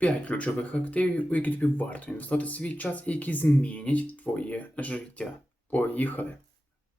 5 ключових активів, у які тобі варто інвестувати свій час і які змінять твоє життя. Поїхали!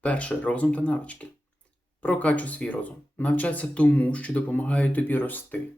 Перше розум та навички. Прокачуй свій розум. Навчайся тому, що допомагає тобі рости.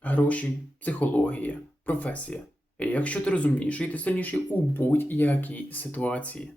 Гроші, психологія, професія. Якщо ти розумніший, ти сильніший у будь-якій ситуації.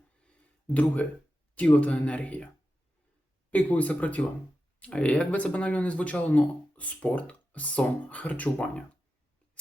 Друге тіло та енергія. Піклуйся про тіло. Як би це банально не звучало, но спорт, сон, харчування.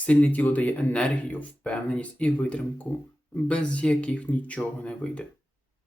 Сильне тіло дає енергію, впевненість і витримку, без яких нічого не вийде.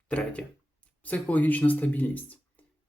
Третє. Психологічна стабільність.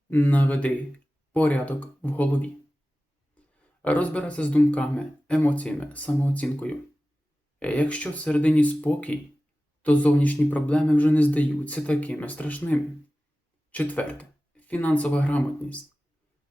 Наведи порядок в голові. Розбирайся з думками, емоціями, самооцінкою. Якщо всередині спокій, то зовнішні проблеми вже не здаються такими страшними. Четверте. Фінансова грамотність.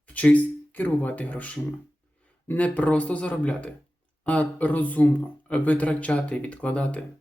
Вчись керувати грошима. Не просто заробляти, а розумно витрачати і відкладати.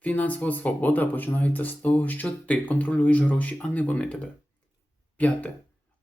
Фінансова свобода починається з того, що ти контролюєш гроші, а не вони тебе. П'яте.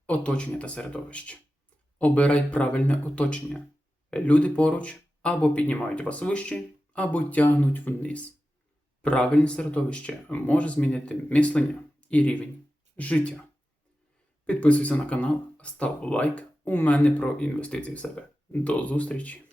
Оточення та середовище. Обирай правильне оточення. Люди поруч або піднімають вас вище, або тягнуть вниз. Правильне середовище може змінити мислення і рівень життя. Підписуйся на канал, став лайк. У мене про інвестиції в себе. До зустрічі!